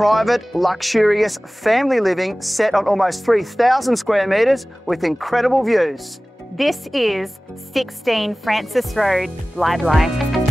private, luxurious family living set on almost 3,000 square metres with incredible views. This is 16 Francis Road, Bli Bli.